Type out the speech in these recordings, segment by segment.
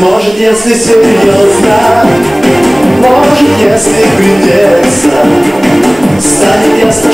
Может, если серьезно, может, если придется, станет ясно,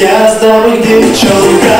Я здоров, девчонка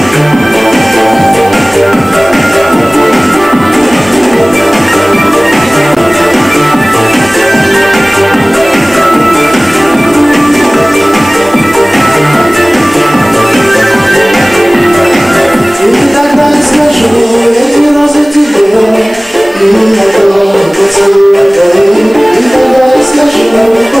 Don't get so much of it. You've got a special number.